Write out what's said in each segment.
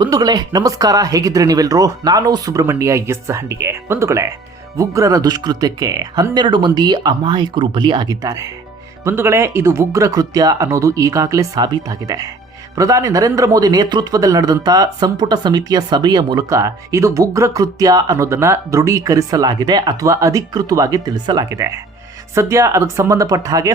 ಬಂಧುಗಳೇ, ನಮಸ್ಕಾರ. ಹೇಗಿದ್ರೆ ನೀವೆಲ್ಲರೂ ನಾನು ಸುಬ್ರಹ್ಮಣ್ಯ ಎಸ್ ಹಂಡಿಗೆ. ಬಂಧುಗಳೇ, ಉಗ್ರರ ದುಷ್ಕೃತ್ಯಕ್ಕೆ ಹನ್ನೆರಡು ಮಂದಿ ಅಮಾಯಕರು ಬಲಿಯಾಗಿದ್ದಾರೆ. ಬಂಧುಗಳೇ, ಇದು ಉಗ್ರ ಕೃತ್ಯ ಅನ್ನೋದು ಈಗಾಗಲೇ ಸಾಬೀತಾಗಿದೆ. ಪ್ರಧಾನಿ ನರೇಂದ್ರ ಮೋದಿ ನೇತೃತ್ವದಲ್ಲಿ ನಡೆದಂಥ ಸಂಪುಟ ಸಮಿತಿಯ ಸಭೆಯ ಮೂಲಕ ಇದು ಉಗ್ರ ಕೃತ್ಯ ಅನ್ನೋದನ್ನ ದೃಢೀಕರಿಸಲಾಗಿದೆ ಅಥವಾ ಅಧಿಕೃತವಾಗಿ ತಿಳಿಸಲಾಗಿದೆ. ಸದ್ಯ ಅದಕ್ಕೆ ಸಂಬಂಧಪಟ್ಟ ಹಾಗೆ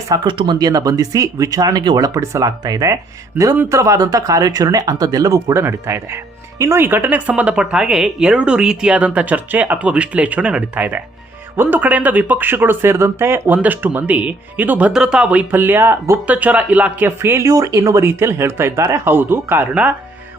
ಸಾಕಷ್ಟು ಮಂದಿಯನ್ನು ಬಂಧಿಸಿ ವಿಚಾರಣೆಗೆ ಒಳಪಡಿಸಲಾಗ್ತಾ ಇದೆ. ನಿರಂತರವಾದಂಥ ಕಾರ್ಯಾಚರಣೆ ಅಂಥದ್ದೆಲ್ಲವೂ ಕೂಡ ನಡೀತಾ ಇದೆ. ಇನ್ನು ಈ ಘಟನೆಗೆ ಸಂಬಂಧಪಟ್ಟ ಹಾಗೆ ಎರಡು ರೀತಿಯಾದಂಥ ಚರ್ಚೆ ಅಥವಾ ವಿಶ್ಲೇಷಣೆ ನಡೀತಾ ಇದೆ. ಒಂದು ಕಡೆಯಿಂದ ವಿಪಕ್ಷಗಳು ಸೇರಿದಂತೆ ಒಂದಷ್ಟು ಮಂದಿ ಇದು ಭದ್ರತಾ ವೈಫಲ್ಯ, ಗುಪ್ತಚರ ಇಲಾಖೆಯ ಫೇಲ್ಯೂರ್ ಎನ್ನುವ ರೀತಿಯಲ್ಲಿ ಹೇಳ್ತಾ ಇದ್ದಾರೆ. ಹೌದು, ಕಾರಣ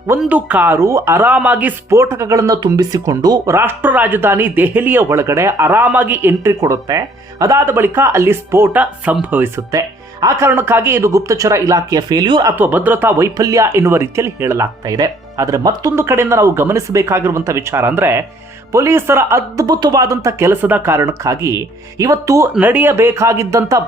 ಒಂದು ಕಾರು ಆರಾಮಾಗಿ ಸ್ಫೋಟಕಗಳನ್ನು ತುಂಬಿಸಿಕೊಂಡು ರಾಷ್ಟ್ರ ರಾಜಧಾನಿ ದೆಹಲಿಯ ಒಳಗಡೆ ಆರಾಮಾಗಿ ಎಂಟ್ರಿ ಕೊಡುತ್ತೆ. ಅದಾದ ಬಳಿಕ ಅಲ್ಲಿ ಸ್ಫೋಟ ಸಂಭವಿಸುತ್ತೆ. ಆ ಕಾರಣಕ್ಕಾಗಿ ಇದು ಗುಪ್ತಚರ ಇಲಾಖೆಯ ಫೇಲ್ಯೂರ್ ಅಥವಾ ಭದ್ರತಾ ವೈಫಲ್ಯ ಎನ್ನುವ ರೀತಿಯಲ್ಲಿ ಹೇಳಲಾಗ್ತಾ ಇದೆ. ಆದರೆ ಮತ್ತೊಂದು ಕಡೆಯಿಂದ ನಾವು ಗಮನಿಸಬೇಕಾಗಿರುವಂಥ ವಿಚಾರ ಅಂದ್ರೆ, ಪೊಲೀಸರ ಅದ್ಭುತವಾದಂಥ ಕೆಲಸದ ಕಾರಣಕ್ಕಾಗಿ ಇವತ್ತು ನಡೆಯಬೇಕಾಗಿದ್ದಂಥ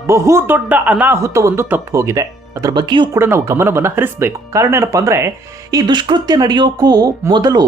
ಬಹುದೊಡ್ಡ ಅನಾಹುತವೊಂದು ತಪ್ಪು ಹೋಗಿದೆ. ಅದರ ಬಗ್ಗೆಯೂ ಕೂಡ ನಾವು ಗಮನವನ್ನು ಹರಿಸಬೇಕು. ಕಾರಣ ಏನಪ್ಪ ಅಂದರೆ, ಈ ದುಷ್ಕೃತ್ಯ ನಡೆಯೋಕ್ಕೂ ಮೊದಲು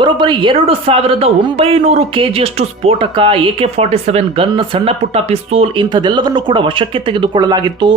ಬರೋಬ್ಬರಿ ಎರಡು ಸಾವಿರದ ಒಂಬೈನೂರು ಕೆ ಜಿಯಷ್ಟು ಸ್ಫೋಟಕ, A K forty seven gun, ಸಣ್ಣ ಪುಟ್ಟ ಪಿಸ್ತೂಲ್ ಇಂಥದ್ದೆಲ್ಲವನ್ನು ಕೂಡ ವಶಕ್ಕೆ ತೆಗೆದುಕೊಳ್ಳಲಾಗಿತ್ತು.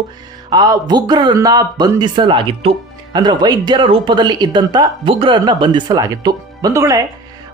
ಆ ಉಗ್ರರನ್ನ ಬಂಧಿಸಲಾಗಿತ್ತು. ಅಂದರೆ ವೈದ್ಯರ ರೂಪದಲ್ಲಿ ಇದ್ದಂಥ ಉಗ್ರರನ್ನ ಬಂಧಿಸಲಾಗಿತ್ತು. ಬಂಧುಗಳೇ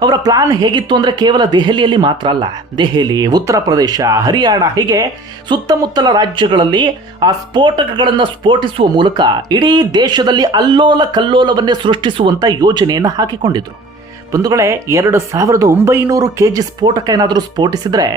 ಅವರ ಪ್ಲಾನ್ ಹೇಗಿತ್ತು ಅಂದರೆ ಕೇವಲ ದೆಹಲಿಯಲ್ಲಿ ಮಾತ್ರ ಅಲ್ಲ. ದೆಹಲಿ, ಉತ್ತರ ಪ್ರದೇಶ, ಹರಿಯಾಣ ಹೀಗೆ ಸುತ್ತಮುತ್ತಲ ರಾಜ್ಯಗಳಲ್ಲಿ ಆ ಸ್ಫೋಟಕಗಳನ್ನು ಸ್ಫೋಟಿಸುವ ಮೂಲಕ ಇಡೀ ದೇಶದಲ್ಲಿ ಅಲ್ಲೋಲ ಕಲ್ಲೋಲವನ್ನೇ ಸೃಷ್ಟಿಸುವಂಥ ಯೋಜನೆಯನ್ನು ಹಾಕಿಕೊಂಡಿದ್ರು. ಬಂಧುಗಳೇ, ಎರಡು ಸಾವಿರದ ಒಂಬೈನೂರು ಕೆ ಜಿ ಸ್ಫೋಟಕ ಏನಾದರೂ ಸ್ಫೋಟಿಸಿದ್ರೆ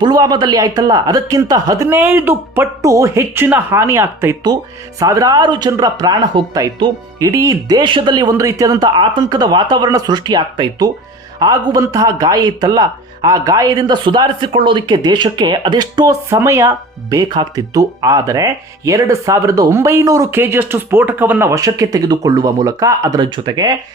ಪುಲ್ವಾಮಾದಲ್ಲಿ ಆಯ್ತಲ್ಲ? ಅದಕ್ಕಿಂತ ಹದಿನೈದು ಪಟ್ಟು ಹೆಚ್ಚಿನ ಹಾನಿ ಆಗ್ತಾ ಇತ್ತು. ಸಾವಿರಾರು ಜನರ ಪ್ರಾಣ ಹೋಗ್ತಾ ಇತ್ತು. ಇಡೀ ದೇಶದಲ್ಲಿ ಒಂದು ರೀತಿಯಾದಂಥ ಆತಂಕದ ವಾತಾವರಣ ಸೃಷ್ಟಿ ಆಗ್ತಾ ಇತ್ತು. ಆಗುವಂತಹ ಗಾಯ ಇತ್ತಲ್ಲ. ಆ ಗಾಯದಿಂದ ಸುಧಾರಿಸಿಕೊಳ್ಳೋದಕ್ಕೆ ದೇಶಕ್ಕೆ ಅದೆಷ್ಟೋ ಸಮಯ ಬೇಕಾಗ್ತಿತ್ತು. ಆದರೆ ಎರಡು ಸಾವಿರದ ಒಂಬೈನೂರು ಕೆ ಜಿಯಷ್ಟು ಸ್ಫೋಟಕವನ್ನು ವಶಕ್ಕೆ ತೆಗೆದುಕೊಳ್ಳುವ ಮೂಲಕ, ಅದರ ಜೊತೆಗೆ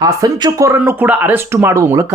ಆ ಸಂಚುಕೋರನ್ನು ಕೂಡ ಅರೆಸ್ಟ್ ಮಾಡುವ ಮೂಲಕ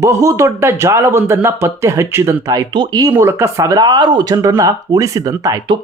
ಬಹುದೊಡ್ಡ ಜಾಲವೊಂದನ್ನು ಪತ್ತೆ ಹಚ್ಚಿದಂತಾಯಿತು. ಮೂಲಕ ಸಾವಿರಾರು ಜನರನ್ನು ಉಳಿಸಿದಂತಾಯಿತು.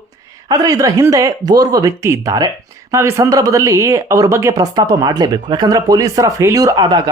ಆದರೆ ಇದರ ಹಿಂದೆ ಓರ್ವ ವ್ಯಕ್ತಿ ಇದ್ದಾರೆ. ನಾವು ಈ ಸಂದರ್ಭದಲ್ಲಿ ಅವರ ಬಗ್ಗೆ ಪ್ರಸ್ತಾಪ ಮಾಡಲೇಬೇಕು. ಯಾಕಂದರೆ ಪೊಲೀಸರ ಫೇಲ್ಯೂರ್ ಆದಾಗ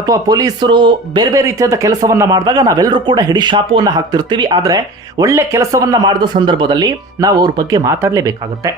ಅಥವಾ ಪೊಲೀಸರು ಬೇರೆ ಬೇರೆ ರೀತಿಯಾದ ಕೆಲಸವನ್ನು ಮಾಡಿದಾಗ ನಾವೆಲ್ಲರೂ ಕೂಡ ಹಿಡಿ ಶಾಪವನ್ನು ಹಾಕ್ತಿರ್ತೀವಿ. ಆದರೆ ಒಳ್ಳೆ ಕೆಲಸವನ್ನು ಮಾಡಿದ ಸಂದರ್ಭದಲ್ಲಿ ನಾವು ಅವ್ರ ಬಗ್ಗೆ ಮಾತಾಡಲೇಬೇಕಾಗುತ್ತೆ.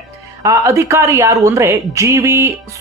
ಆ ಅಧಿಕಾರಿ ಯಾರು ಅಂದರೆ ಜಿ ವಿ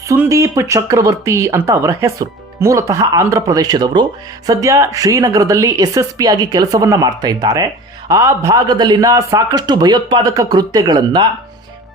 ಸುಂದೀಪ್ ಚಕ್ರವರ್ತಿ ಅಂತ ಅವರ ಹೆಸರು. ಮೂಲತಃ ಆಂಧ್ರ ಪ್ರದೇಶದವರು ಸದ್ಯ ಶ್ರೀನಗರದಲ್ಲಿ ಎಸ್ ಎಸ್ ಪಿ ಆಗಿ ಕೆಲಸವನ್ನ ಮಾಡ್ತಾ ಇದ್ದಾರೆ. ಆ ಭಾಗದಲ್ಲಿನ ಸಾಕಷ್ಟು ಭಯೋತ್ಪಾದಕ ಕೃತ್ಯಗಳನ್ನ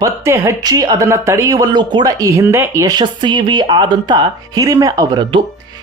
ಪತ್ತೆ ಹಚ್ಚಿ ಅದನ್ನ ತಡೆಯುವಲ್ಲೂ ಕೂಡ ಈ ಹಿಂದೆ ಯಶಸ್ವಿ ಆದಂತ ಹಿರಿಮೆ ಅವರದ್ದು.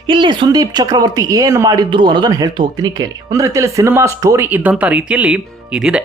ಇಲ್ಲಿ ಸುದೀಪ್ ಚಕ್ರವರ್ತಿ ಏನು ಮಾಡಿದ್ರು ಅನ್ನೋದನ್ನ ಹೇಳ್ತಾ ಹೋಗ್ತೀನಿ ಕೇಳಿ. ಒಂದು ರೀತಿಯಲ್ಲಿ ಸಿನಿಮಾ ಸ್ಟೋರಿ ಇದ್ದಂತ ರೀತಿಯಲ್ಲಿ ಇದಿದೆ.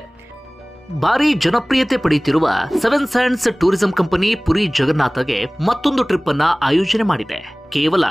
ಭಾರಿ ಜನಪ್ರಿಯತೆ ಪಡೆಯುತ್ತಿರುವ seven science tourism company Puri ಜಗನ್ನಾಥಗೆ ಮತ್ತೊಂದು ಟ್ರಿಪ್ ಅನ್ನ ಆಯೋಜನೆ ಮಾಡಿದೆ. ಕೇವಲ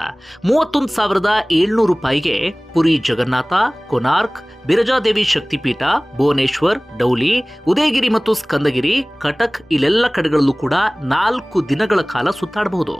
ಮೂವತ್ತೊಂದು ಸಾವಿರದ ಏಳ್ನೂರು ರೂಪಾಯಿಗೆ ಪುರಿ ಜಗನ್ನಾಥ, ಕೊನಾರ್ಕ್, ಬಿರಜಾದೇವಿ ಶಕ್ತಿಪೀಠ, ಭುವನೇಶ್ವರ್, ಡೌಲಿ, ಉದಯಗಿರಿ ಮತ್ತು ಸ್ಕಂದಗಿರಿ, ಕಟಕ್ ಇಲ್ಲೆಲ್ಲ ಕಡೆಗಳಲ್ಲೂ ಕೂಡ ನಾಲ್ಕು ದಿನಗಳ ಕಾಲ ಸುತ್ತಾಡಬಹುದು.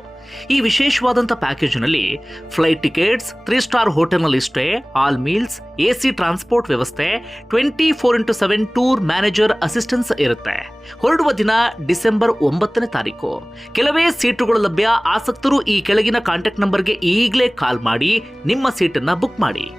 ಈ ವಿಶೇಷವಾದಂಥ ಪ್ಯಾಕೇಜ್ನಲ್ಲಿ ಫ್ಲೈಟ್ ಟಿಕೆಟ್ಸ್, ತ್ರೀ ಸ್ಟಾರ್ ಹೋಟೆಲ್ನಲ್ಲಿ stay, all meals, A C transport ವ್ಯವಸ್ಥೆ, twenty four into seven tour manager assistance ಇರುತ್ತೆ. ಹೊರಡುವ ದಿನ ಡಿಸೆಂಬರ್ ಒಂಬತ್ತನೇ ತಾರೀಕು. ಕೆಲವೇ ಸೀಟುಗಳು ಲಭ್ಯ ಆಸಕ್ತರು ಈ ಕೆಳಗಿನ ಕಾಂಟ್ಯಾಕ್ಟ್ ನಂಬರ್ಗೆ ಈಗಲೇ ಕಾಲ್ ಮಾಡಿ, ನಿಮ್ಮ ಸೀಟನ್ನು ಬುಕ್ ಮಾಡಿ.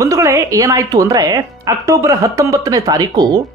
ಬಂಧುಗಳೇ, ಏನಾಯಿತು ಅಂದರೆ ಅಕ್ಟೋಬರ್ ಹತ್ತೊಂಬತ್ತನೇ ತಾರೀಕು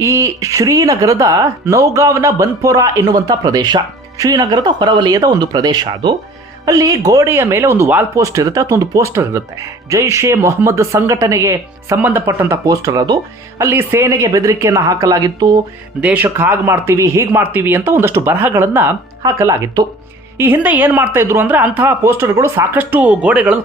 ಈ ಶ್ರೀನಗರದ ನೌಗಾವ್ನ ಬನ್ಪೋರಾ ಎನ್ನುವಂಥ ಪ್ರದೇಶ. ಶ್ರೀನಗರದ ಹೊರವಲಯದ ಒಂದು ಪ್ರದೇಶ ಅದು. ಅಲ್ಲಿ ಗೋಡೆಯ ಮೇಲೆ ಒಂದು ವಾಲ್ ಪೋಸ್ಟ್ ಇರುತ್ತೆ ಅಥವಾ ಒಂದು ಪೋಸ್ಟರ್ ಇರುತ್ತೆ. ಜೈಷ್ ಎ ಮೊಹಮ್ಮದ್ ಸಂಘಟನೆಗೆ ಸಂಬಂಧಪಟ್ಟಂಥ ಪೋಸ್ಟರ್ ಅದು. ಅಲ್ಲಿ ಸೇನೆಗೆ ಬೆದರಿಕೆಯನ್ನು ಹಾಕಲಾಗಿತ್ತು. ದೇಶಕ್ಕೆ ಹಾಗೆ ಮಾಡ್ತೀವಿ, ಹೀಗೆ ಮಾಡ್ತೀವಿ ಅಂತ ಒಂದಷ್ಟು ಬರಹಗಳನ್ನು ಹಾಕಲಾಗಿತ್ತು. ಈ ಹಿಂದೆ ಏನು ಮಾಡ್ತಾ ಇದ್ರು ಅಂದ್ರೆ ಅಂತಹ ಪೋಸ್ಟರ್ಗಳು ಸಾಕಷ್ಟು ಗೋಡೆಗಳಲ್ಲಿ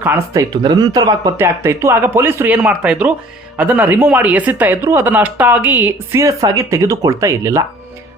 ಕಾಣಿಸ್ತಾ ಇತ್ತು. ನಿರಂತರವಾಗಿ ಪತ್ತೆ ಆಗ್ತಾ ಇತ್ತು. ಆಗ ಪೊಲೀಸರು ಏನು ಮಾಡ್ತಾ ಇದ್ರು? ಅದನ್ನ ರಿಮೂವ್ ಮಾಡಿ ಎಸಿತಾ ಇದ್ರು. ಅದನ್ನ ಅಷ್ಟಾಗಿ ಸೀರಿಯಸ್ ಆಗಿ ತೆಗೆದುಕೊಳ್ತಾ ಇರಲಿಲ್ಲ.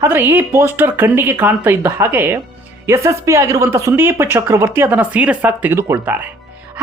ಆದರೆ ಈ ಪೋಸ್ಟರ್ ಕಣ್ಣಿಗೆ ಕಾಣ್ತಾ ಇದ್ದ ಹಾಗೆ ಎಸ್ ಎಸ್ ಪಿ ಆಗಿರುವಂಥ ಸುಂದೀಪ್ ಚಕ್ರವರ್ತಿ ಅದನ್ನು ಸೀರಿಯಸ್ ಆಗಿ ತೆಗೆದುಕೊಳ್ತಾರೆ.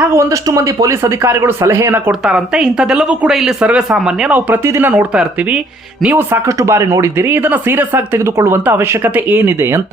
ಆಗ ಒಂದಷ್ಟು ಮಂದಿ ಪೊಲೀಸ್ ಅಧಿಕಾರಿಗಳು ಸಲಹೆಯನ್ನು ಕೊಡ್ತಾರಂತೆ. ಇಂಥದ್ದೆಲ್ಲವೂ ಕೂಡ ಇಲ್ಲಿ ಸರ್ವೇ ಸಾಮಾನ್ಯ ನಾವು ಪ್ರತಿದಿನ ನೋಡ್ತಾ ಇರ್ತೀವಿ. ನೀವು ಸಾಕಷ್ಟು ಬಾರಿ ನೋಡಿದ್ದೀರಿ. ಇದನ್ನು ಸೀರಿಯಸ್ ಆಗಿ ತೆಗೆದುಕೊಳ್ಳುವಂಥ ಅವಶ್ಯಕತೆ ಏನಿದೆ ಅಂತ.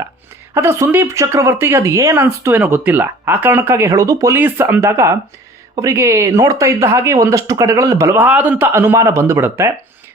ಆದರೆ ಸುಂದೀಪ್ ಚಕ್ರವರ್ತಿಗೆ ಅದು ಏನು ಅನಿಸ್ತು ಏನೋ ಗೊತ್ತಿಲ್ಲ. ಆ ಕಾರಣಕ್ಕಾಗಿ ಹೇಳೋದು ಪೊಲೀಸ್ ಅಂದಾಗ ಅವರಿಗೆ ನೋಡ್ತಾ ಇದ್ದ ಹಾಗೆ ಒಂದಷ್ಟು ಕಡೆಗಳಲ್ಲಿ ಬಲವಾದಂಥ ಅನುಮಾನ ಬಂದುಬಿಡುತ್ತೆ.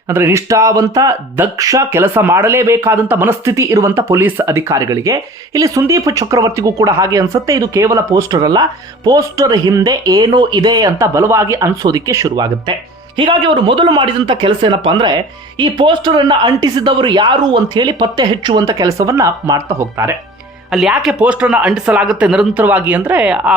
ಅಂದರೆ ನಿಷ್ಠಾವಂತ, ದಕ್ಷ ಕೆಲಸ ಮಾಡಲೇಬೇಕಾದಂಥ ಮನಸ್ಥಿತಿ ಇರುವಂಥ ಪೊಲೀಸ್ ಅಧಿಕಾರಿಗಳಿಗೆ. ಇಲ್ಲಿ ಸುದೀಪ್ ಚಕ್ರವರ್ತಿಗೂ ಕೂಡ ಹಾಗೆ ಅನಿಸುತ್ತೆ, ಇದು ಕೇವಲ ಪೋಸ್ಟರ್ ಅಲ್ಲ. ಪೋಸ್ಟರ್ ಹಿಂದೆ ಏನೋ ಇದೆ ಅಂತ ಬಲವಾಗಿ ಅನಿಸೋದಕ್ಕೆ ಶುರುವಾಗುತ್ತೆ. ಹೀಗಾಗಿ ಅವರು ಮೊದಲು ಮಾಡಿದಂತ ಕೆಲಸ ಏನಪ್ಪಾ ಅಂದ್ರೆ, ಈ ಪೋಸ್ಟರ್ ಅನ್ನು ಅಂಟಿಸಿದವರು ಯಾರು ಅಂತ ಹೇಳಿ ಪತ್ತೆ ಹೆಚ್ಚುವಂಥ ಕೆಲಸವನ್ನ ಮಾಡ್ತಾ ಹೋಗ್ತಾರೆ. ಅಲ್ಲಿ ಯಾಕೆ ಪೋಸ್ಟರ್ನ ಅಂಟಿಸಲಾಗುತ್ತೆ ನಿರಂತರವಾಗಿ ಅಂದರೆ, ಆ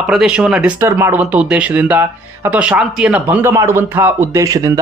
ಪ್ರದೇಶವನ್ನು ಡಿಸ್ಟರ್ಬ್ ಮಾಡುವಂಥ ಉದ್ದೇಶದಿಂದ ಅಥವಾ ಶಾಂತಿಯನ್ನು ಭಂಗ ಮಾಡುವಂತಹ ಉದ್ದೇಶದಿಂದ.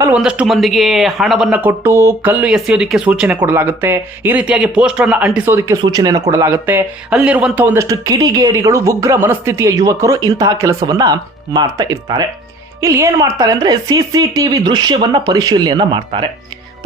ಅಲ್ಲಿ ಒಂದಷ್ಟು ಮಂದಿಗೆ ಹಣವನ್ನು ಕೊಟ್ಟು ಕಲ್ಲು ಎಸೆಯೋದಕ್ಕೆ ಸೂಚನೆ ಕೊಡಲಾಗುತ್ತೆ. ಈ ರೀತಿಯಾಗಿ ಪೋಸ್ಟರ್ನ ಅಂಟಿಸೋದಕ್ಕೆ ಸೂಚನೆಯನ್ನು ಕೊಡಲಾಗುತ್ತೆ. ಅಲ್ಲಿರುವಂಥ ಒಂದಷ್ಟು ಕಿಡಿಗೇಡಿಗಳು, ಉಗ್ರ ಮನಸ್ಥಿತಿಯ ಯುವಕರು ಇಂತಹ ಕೆಲಸವನ್ನ ಮಾಡ್ತಾ ಇರ್ತಾರೆ. ಇಲ್ಲಿ ಏನು ಮಾಡ್ತಾರೆ ಅಂದರೆ ಸಿ ಸಿ ಟಿ ವಿ ದೃಶ್ಯವನ್ನು ಪರಿಶೀಲನೆಯನ್ನು ಮಾಡ್ತಾರೆ.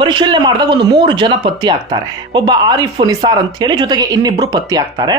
ಪರಿಶೀಲನೆ ಮಾಡಿದಾಗ ಒಂದು ಮೂರು ಜನ ಪತ್ತೆ ಆಗ್ತಾರೆ. ಒಬ್ಬ ಆರಿಫ್ ನಿಸಾರ್ ಅಂತ ಹೇಳಿ ಜೊತೆಗೆ ಇನ್ನಿಬ್ಬರು ಪತ್ತೆ ಆಗ್ತಾರೆ.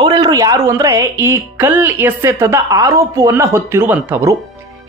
ಅವರೆಲ್ಲರೂ ಯಾರು ಅಂದರೆ ಈ ಕಲ್ ಎಸೆತದ ಆರೋಪವನ್ನು ಹೊತ್ತಿರುವಂಥವರು.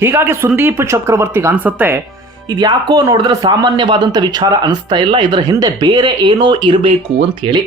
ಹೀಗಾಗಿ ಸುಂದೀಪ್ ಚಕ್ರವರ್ತಿಗೆ ಅನಿಸುತ್ತೆ, ಇದು ಯಾಕೋ ನೋಡಿದ್ರೆ ಸಾಮಾನ್ಯವಾದಂಥ ವಿಚಾರ ಅನಿಸ್ತಾ ಇಲ್ಲ, ಇದರ ಹಿಂದೆ ಬೇರೆ ಏನೋ ಇರಬೇಕು ಅಂತ ಹೇಳಿ.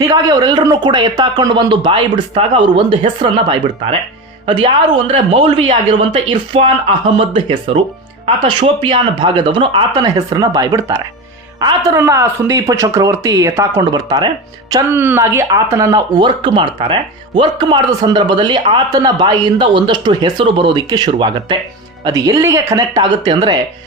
ಹೀಗಾಗಿ ಅವರೆಲ್ಲರನ್ನೂ ಕೂಡ ಎತ್ತಾಕೊಂಡು ಬಂದು ಬಾಯಿ ಬಿಡಿಸಿದಾಗ ಅವರು ಒಂದು ಹೆಸರನ್ನು ಬಾಯಿ ಬಿಡ್ತಾರೆ ಅದು ಯಾರು ಅಂದ್ರೆ ಮೌಲ್ವಿ ಆಗಿರುವಂತ ಇರ್ಫಾನ್ ಅಹಮದ್ ಹೆಸರು. ಆತ ಶೋಪಿಯಾನ್ ಭಾಗದವನು, ಆತನ ಹೆಸರನ್ನ ಬಾಯ್ಬಿಡ್ತಾರೆ. ಆತನನ್ನ ಸುದೀಪ ಚಕ್ರವರ್ತಿ ಎತ್ತಾಕೊಂಡು ಬರ್ತಾರೆ. ಚೆನ್ನಾಗಿ ಆತನನ್ನ ವರ್ಕ್ ಮಾಡ್ತಾರೆ. ವರ್ಕ್ ಮಾಡಿದ ಸಂದರ್ಭದಲ್ಲಿ ಆತನ ಬಾಯಿಯಿಂದ ಒಂದಷ್ಟು ಹೆಸರು ಬರೋದಕ್ಕೆ ಶುರುವಾಗುತ್ತೆ. ಅದು ಎಲ್ಲಿಗೆ ಕನೆಕ್ಟ್ ಆಗುತ್ತೆ ಅಂದ್ರೆ,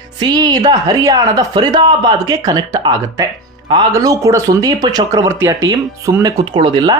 ಸೀದಾ ಹರಿಯಾಣದ ಫರಿದಾಬಾದ್ಗೆ ಕನೆಕ್ಟ್ ಆಗುತ್ತೆ. ಆಗಲೂ ಕೂಡ ಸುದೀಪ್ ಚಕ್ರವರ್ತಿಯ ಟೀಮ್ ಸುಮ್ಮನೆ ಕುತ್ಕೊಳ್ಳೋದಿಲ್ಲ.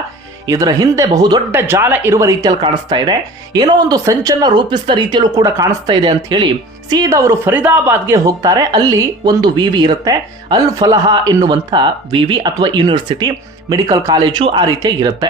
ಇದರ ಹಿಂದೆ ಬಹುದೊಡ್ಡ ಜಾಲ ಇರುವ ರೀತಿಯಲ್ಲಿ ಕಾಣಿಸ್ತಾ ಇದೆ. ಏನೋ ಒಂದು ಸಂಚಲನ ರೂಪಿಸಿದ ರೀತಿಯಲ್ಲೂ ಕೂಡ ಕಾಣಿಸ್ತಾ ಇದೆ ಅಂತ ಹೇಳಿ ಸೀದಾ ಅವರು ಫರೀದಾಬಾದ್ಗೆ ಹೋಗ್ತಾರೆ. ಅಲ್ಲಿ ಒಂದು ವಿ ವಿ ಇರುತ್ತೆ. ಅಲ್ ಫಲಹ ಎನ್ನುವಂಥ ವಿ ವಿ ಅಥವಾ ಯೂನಿವರ್ಸಿಟಿ, ಮೆಡಿಕಲ್ ಕಾಲೇಜು ಆ ರೀತಿಯಾಗಿ ಇರುತ್ತೆ.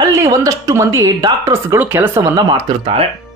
ಅಲ್ಲಿ ಒಂದಷ್ಟು ಮಂದಿ ಡಾಕ್ಟರ್ಸ್ಗಳು ಕೆಲಸವನ್ನ ಮಾಡ್ತಿರ್ತಾರೆ.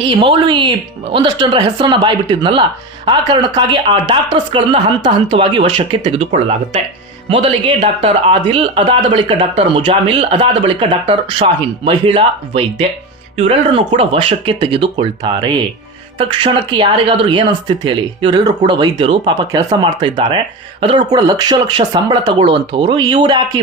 ಈ ಮೌಲ್ವಿ ಒಂದಷ್ಟು ಜನರ ಹೆಸರನ್ನ ಬಾಯಿ ಬಿಟ್ಟಿದ್ನಲ್ಲ ಆ ಕಾರಣಕ್ಕಾಗಿ ಆ ಡಾಕ್ಟರ್ಸ್ಗಳನ್ನ ಹಂತ ಹಂತವಾಗಿ ವಶಕ್ಕೆ ತೆಗೆದುಕೊಳ್ಳಲಾಗುತ್ತೆ. ಮೊದಲಿಗೆ ಡಾಕ್ಟರ್ ಆದಿಲ್, ಅದಾದ ಬಳಿಕ ಡಾಕ್ಟರ್ ಮುಜಾಮಿಲ್, ಅದಾದ ಬಳಿಕ ಡಾಕ್ಟರ್ ಶಾಹಿನ್, ಮಹಿಳಾ ವೈದ್ಯೆ. ಇವರೆಲ್ಲರನ್ನು ಕೂಡ ವಶಕ್ಕೆ ತೆಗೆದುಕೊಳ್ತಾರೆ. ತಕ್ಷಣಕ್ಕೆ ಯಾರಿಗಾದರೂ ಏನ್ ಅನ್ಸ್ತಿತ್ತು ಹೇಳಿ? ಇವರೆಲ್ಲರೂ ಕೂಡ ವೈದ್ಯರು, ಪಾಪ ಕೆಲಸ ಮಾಡ್ತಾ ಇದ್ದಾರೆ. ಅದರಲ್ಲೂ ಕೂಡ ಲಕ್ಷ ಲಕ್ಷ ಸಂಬಳ ತಗೊಳ್ಳುವಂಥವ್ರು. ಇವ್ರು ಯಾಕೆ ಈ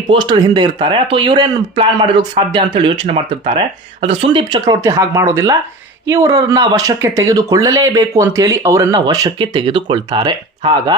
ಪೋಸ್ಟರ್ ಹಿಂದೆ ಇರ್ತಾರೆ? ಅಥವಾ ಇವರೇನು ಪ್ಲಾನ್ ಮಾಡಿರೋಕ್ಕೆ ಸಾಧ್ಯ ಅಂತೇಳಿ ಯೋಚನೆ ಮಾಡ್ತಿರ್ತಾರೆ. ಆದರೆ ಸುಂದೀಪ್ ಚಕ್ರವರ್ತಿ ಹಾಗೆ ಮಾಡೋದಿಲ್ಲ. ಇವರನ್ನ ವಶಕ್ಕೆ ತೆಗೆದುಕೊಳ್ಳಲೇಬೇಕು ಅಂತೇಳಿ ಅವರನ್ನ ವಶಕ್ಕೆ ತೆಗೆದುಕೊಳ್ತಾರೆ. ಆಗ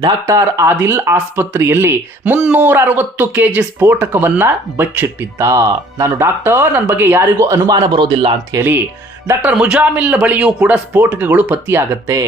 ಡಾಕ್ಟರ್ ಆದಿಲ್ ಆಸ್ಪತ್ರೆಯಲ್ಲಿ ಮುನ್ನೂರ ಅರವತ್ತು ಕೆಜಿ ಸ್ಫೋಟಕವನ್ನ ಬಚ್ಚಿಟ್ಟಿದ್ದ. ನಾನು ಡಾಕ್ಟರ್ ನನ್ನ ಬಗ್ಗೆ ಯಾರಿಗೂ ಅನುಮಾನ ಬರೋದಿಲ್ಲ ಅಂತ ಹೇಳಿ ಡಾಕ್ಟರ್ ಮುಜಾಮಿಲ್ ಬಳಿಯೂ ಕೂಡ ಸ್ಫೋಟಕಗಳು ಪತ್ತೆಯಾಗತ್ತೆ.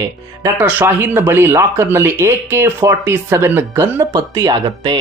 ಡಾಕ್ಟರ್ ಶಾಹೀನ್ ಬಳಿ ಲಾಕರ್ನಲ್ಲಿ A K forty seven gun ಪತ್ತೆಯಾಗತ್ತೆ.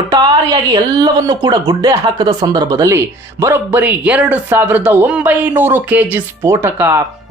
ಒಟ್ಟಾರೆಯಾಗಿ ಎಲ್ಲವನ್ನು ಕೂಡ ಗುಡ್ಡೆ ಹಾಕದ ಸಂದರ್ಭದಲ್ಲಿ ಬರೋಬ್ಬರಿ ಎರಡು ಸಾವಿರದ ಒಂಬೈನೂರು ಕೆ ಜಿ ಸ್ಫೋಟಕ,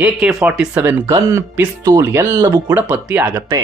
A K forty seven gun, ಪಿಸ್ತೂಲ್ ಎಲ್ಲವೂ ಕೂಡ ಪತ್ತೆಯಾಗತ್ತೆ.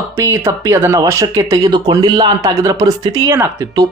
ಅಪ್ಪಿ ತಪ್ಪಿ ಅದನ್ನ ವಶಕ್ಕೆ ತೆಗೆದುಕೊಂಡಿಲ್ಲ ಅಂತಾಗಿದ್ರ ಪರಿಸ್ಥಿತಿ ಏನಾಗ್ತಿತ್ತು?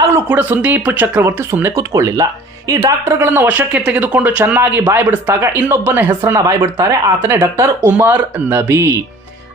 ಆಗಲೂ ಕೂಡ ಸುಂದೀಪ್ ಚಕ್ರವರ್ತಿ ಸುಮ್ಮನೆ ಕೂತ್ಕೊಳ್ಳಿಲ್ಲ. ಈ ಡಾಕ್ಟರ್ಗಳನ್ನ ವಶಕ್ಕೆ ತೆಗೆದುಕೊಂಡು ಚೆನ್ನಾಗಿ ಬಾಯಿ ಬಿಡಿಸಿದಾಗ ಇನ್ನೊಬ್ಬನ ಹೆಸರನ್ನ ಬಾಯಿ ಬಿಡ್ತಾರೆ. ಆತನೇ ಡಾಕ್ಟರ್ ಉಮರ್ ನಬಿ.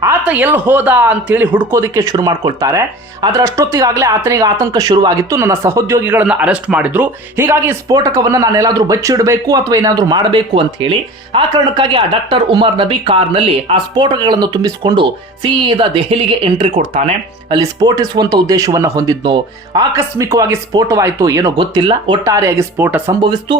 ಆತ ಎಲ್ಲಿ ಹೋದ ಅಂತೇಳಿ ಹುಡ್ಕೋದಕ್ಕೆ ಶುರು ಮಾಡ್ಕೊಳ್ತಾರೆ. ಆದ್ರೆ ಅಷ್ಟೊತ್ತಿಗಾಗಲೇ ಆತನಿಗೆ ಆತಂಕ ಶುರುವಾಗಿತ್ತು. ನನ್ನ ಸಹೋದ್ಯೋಗಿಗಳನ್ನು ಅರೆಸ್ಟ್ ಮಾಡಿದ್ರು. ಹೀಗಾಗಿ ಸ್ಫೋಟಕವನ್ನು ನಾನು ಎಲ್ಲಾದ್ರೂ ಬಚ್ಚಿಡಬೇಕು ಅಥವಾ ಏನಾದ್ರೂ ಮಾಡಬೇಕು ಅಂತ ಹೇಳಿ ಆ ಕಾರಣಕ್ಕಾಗಿ ಆ ಡಾಕ್ಟರ್ ಉಮರ್ ನಬಿ ಕಾರ್ನಲ್ಲಿ ಆ ಸ್ಫೋಟಕಗಳನ್ನು ತುಂಬಿಸಿಕೊಂಡು ಸೀದಾ ದೆಹಲಿಗೆ ಎಂಟ್ರಿ ಕೊಡ್ತಾನೆ. ಅಲ್ಲಿ ಸ್ಫೋಟಿಸುವಂತ ಉದ್ದೇಶವನ್ನ ಹೊಂದಿದ್ನೋ? ಆಕಸ್ಮಿಕವಾಗಿ ಸ್ಫೋಟವಾಯಿತು ಏನೋ ಗೊತ್ತಿಲ್ಲ. ಒಟ್ಟಾರೆಯಾಗಿ ಸ್ಫೋಟ ಸಂಭವಿಸಿತು.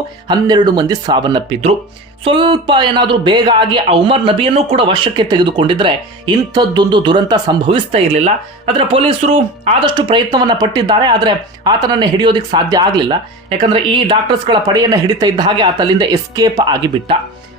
ಹನ್ನೆರಡು ಮಂದಿ ಸಾವನ್ನಪ್ಪಿದ್ರು. ಸ್ವಲ್ಪ ಏನಾದರೂ ಬೇಗ ಆಗಿ ಆ ಉಮರ್ ನಬಿಯನ್ನು ಕೂಡ ವಶಕ್ಕೆ ತೆಗೆದುಕೊಂಡಿದ್ರೆ ಇಂಥದ್ದೊಂದು ದುರಂತ ಸಂಭವಿಸ್ತಾ ಇರಲಿಲ್ಲ. ಆದರೆ ಪೊಲೀಸರು ಆದಷ್ಟು ಪ್ರಯತ್ನವನ್ನು ಪಟ್ಟಿದ್ದಾರೆ, ಆದರೆ ಆತನನ್ನು ಹಿಡಿಯೋದಕ್ಕೆ ಸಾಧ್ಯ ಆಗಲಿಲ್ಲ. ಯಾಕಂದರೆ ಈ ಡಾಕ್ಟರ್ಸ್ಗಳ ಪಡೆಯನ್ನು ಹಿಡಿತಾ ಇದ್ದ ಹಾಗೆ ಆತ ಅಲ್ಲಿಂದ ಎಸ್ಕೇಪ್ ಆಗಿಬಿಟ್ಟ.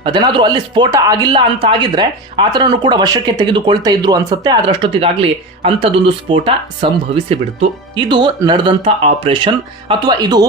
ಅದೇನಾದರೂ ಅಲ್ಲಿ ಸ್ಫೋಟ ಆಗಿಲ್ಲ ಅಂತ ಆಗಿದ್ರೆ ಆತನನ್ನು ಕೂಡ ವಶಕ್ಕೆ ತೆಗೆದುಕೊಳ್ತಾ ಇದ್ರು ಅನ್ಸುತ್ತೆ, ಆದ್ರೆ ಅಷ್ಟೊತ್ತಿಗಾಗ್ಲಿ ಅಂಥದ್ದೊಂದು ಸ್ಫೋಟ ಸಂಭವಿಸಿ ಬಿಡ್ತು. ಇದು ನಡೆದಂತ ಆಪರೇಷನ್, ಅಥವಾ ಇದು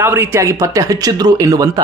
ಯಾವ ರೀತಿಯಾಗಿ ಪತ್ತೆ ಹಚ್ಚಿದ್ರು ಎನ್ನುವಂಥ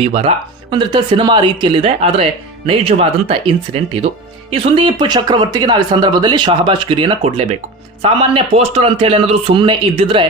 ವಿವರ. ಒಂದು ರೀತಿಯಲ್ಲಿ ಸಿನಿಮಾ ರೀತಿಯಲ್ಲಿದೆ, ಆದರೆ ನೈಜವಾದಂಥ ಇನ್ಸಿಡೆಂಟ್ ಇದು. ಈ ಸುಂದೀಪ್ ಚಕ್ರವರ್ತಿಗೆ ನಾವು ಈ ಸಂದರ್ಭದಲ್ಲಿ ಶಹಬಾಜ್ ಗಿರಿಯನ್ನು ಕೊಡಲೇಬೇಕು. ಸಾಮಾನ್ಯ ಪೋಸ್ಟರ್ ಅಂತ ಹೇಳಿ ಏನಾದರೂ ಸುಮ್ಮನೆ ಇದ್ದಿದ್ರೆ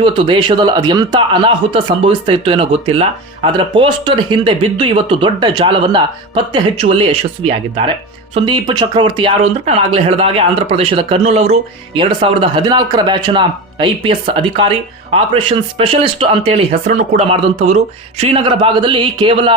ಇವತ್ತು ದೇಶದಲ್ಲಿ ಅದು ಎಂಥ ಅನಾಹುತ ಸಂಭವಿಸ್ತಾ ಇತ್ತು ಏನೋ ಗೊತ್ತಿಲ್ಲ. ಆದರೆ ಪೋಸ್ಟರ್ ಹಿಂದೆ ಬಿದ್ದು ಇವತ್ತು ದೊಡ್ಡ ಜಾಲವನ್ನು ಪತ್ತೆ ಹಚ್ಚುವಲ್ಲಿ ಯಶಸ್ವಿಯಾಗಿದ್ದಾರೆ. ಸುಂದೀಪ್ ಚಕ್ರವರ್ತಿ ಯಾರು ಅಂದ್ರೆ ನಾನು ಆಗಲೇ ಹೇಳಿದಾಗೆ ಆಂಧ್ರ ಪ್ರದೇಶದ ಕರ್ನೂಲ್ ಅವರು. ಎರಡು ಸಾವಿರದ ಹದಿನಾಲ್ಕರ ಬ್ಯಾಚ್ನ ಐ ಪಿ ಎಸ್ ಅಧಿಕಾರಿ, ಆಪರೇಷನ್ ಸ್ಪೆಷಲಿಸ್ಟ್ ಅಂತೇಳಿ ಹೆಸರನ್ನು ಕೂಡ ಮಾಡಿದಂಥವರು. ಶ್ರೀನಗರ ಭಾಗದಲ್ಲಿ ಕೇವಲ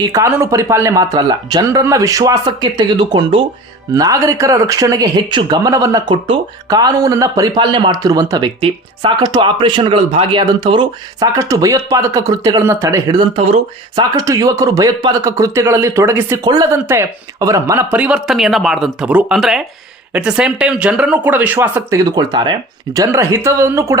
ಈ ಕಾನೂನು ಪರಿಪಾಲನೆ ಮಾತ್ರ ಅಲ್ಲ, ಜನರನ್ನ ವಿಶ್ವಾಸಕ್ಕೆ ತೆಗೆದುಕೊಂಡು ನಾಗರಿಕರ ರಕ್ಷಣೆಗೆ ಹೆಚ್ಚು ಗಮನವನ್ನ ಕೊಟ್ಟು ಕಾನೂನನ್ನ ಪರಿಪಾಲನೆ ಮಾಡ್ತಿರುವಂಥ ವ್ಯಕ್ತಿ. ಸಾಕಷ್ಟು ಆಪರೇಷನ್ಗಳಲ್ಲಿ ಭಾಗಿಯಾದಂಥವರು, ಸಾಕಷ್ಟು ಭಯೋತ್ಪಾದಕ ಕೃತ್ಯಗಳನ್ನು ತಡೆ ಹಿಡಿದಂಥವರು, ಸಾಕಷ್ಟು ಯುವಕರು ಭಯೋತ್ಪಾದಕ ಕೃತ್ಯಗಳಲ್ಲಿ ತೊಡಗಿಸಿಕೊಳ್ಳದಂತೆ ಅವರ ಮನ ಪರಿವರ್ತನೆಯನ್ನ ಮಾಡಿದಂಥವರು. ಅಂದ್ರೆ ಅಟ್ ದ ಸೇಮ್ ಟೈಮ್ ಜನರನ್ನು ಕೂಡ ವಿಶ್ವಾಸಕ್ಕೆ ತೆಗೆದುಕೊಳ್ತಾರೆ. ಜನರ ಹಿತವನ್ನು ಕೂಡ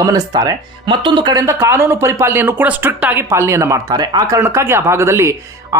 ಗಮನಿಸ್ತಾರೆ. ಮತ್ತೊಂದು ಕಡೆಯಿಂದ ಕಾನೂನು ಪರಿಪಾಲನೆಯನ್ನು ಕೂಡ ಸ್ಟ್ರಿಕ್ಟ್ ಆಗಿ ಪಾಲನೆಯನ್ನು ಮಾಡ್ತಾರೆ. ಆ ಕಾರಣಕ್ಕಾಗಿ ಆ ಭಾಗದಲ್ಲಿ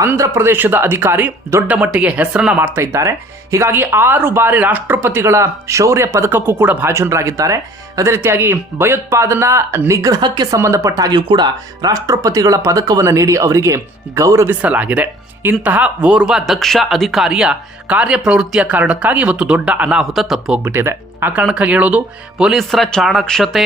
ಆಂಧ್ರ ಪ್ರದೇಶದ ಅಧಿಕಾರಿ ದೊಡ್ಡ ಮಟ್ಟಿಗೆ ಹೆಸರನ್ನ ಮಾಡ್ತಾ ಇದ್ದಾರೆ. ಹೀಗಾಗಿ ಆರು ಬಾರಿ ರಾಷ್ಟ್ರಪತಿಗಳ ಶೌರ್ಯ ಪದಕಕ್ಕೂ ಕೂಡ ಭಾಜನರಾಗಿದ್ದಾರೆ. ಅದೇ ರೀತಿಯಾಗಿ ಭಯೋತ್ಪಾದನಾ ನಿಗ್ರಹಕ್ಕೆ ಸಂಬಂಧಪಟ್ಟ ಹಾಗೆಯೂ ಕೂಡ ರಾಷ್ಟ್ರಪತಿಗಳ ಪದಕವನ್ನು ನೀಡಿ ಅವರಿಗೆ ಗೌರವಿಸಲಾಗಿದೆ. ಇಂತಹ ಓರ್ವ ದಕ್ಷ ಅಧಿಕಾರಿಯ ಕಾರ್ಯಪ್ರವೃತ್ತಿಯ ಕಾರಣಕ್ಕಾಗಿ ಇವತ್ತು ದೊಡ್ಡ ಅನಾಹುತ ತಪ್ಪು ಹೋಗ್ಬಿಟ್ಟಿದೆ ಆ ಕಾರಣಕ್ಕಾಗಿ ಹೇಳೋದು, ಪೊಲೀಸರ ಚಾಣಕ್ಷತೆ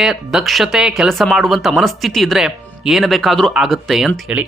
ದಕ್ಷತೆ, ಕೆಲಸ ಮಾಡುವಂಥ ಮನಸ್ಥಿತಿ ಇದ್ರೆ ಏನು ಬೇಕಾದರೂ ಆಗುತ್ತೆ ಅಂತ ಹೇಳಿ.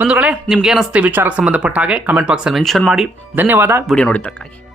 ಬಂಧುಗಳೇ, ನಿಮ್ಗೆ ಏನಿಸ್ತೆ ವಿಚಾರಕ್ಕೆ ಸಂಬಂಧಪಟ್ಟ ಹಾಗೆ ಕಮೆಂಟ್ ಬಾಕ್ಸಲ್ಲಿ ಮೆನ್ಷನ್ ಮಾಡಿ. ಧನ್ಯವಾದ, ವಿಡಿಯೋ ನೋಡಿದ್ದಕ್ಕಾಗಿ.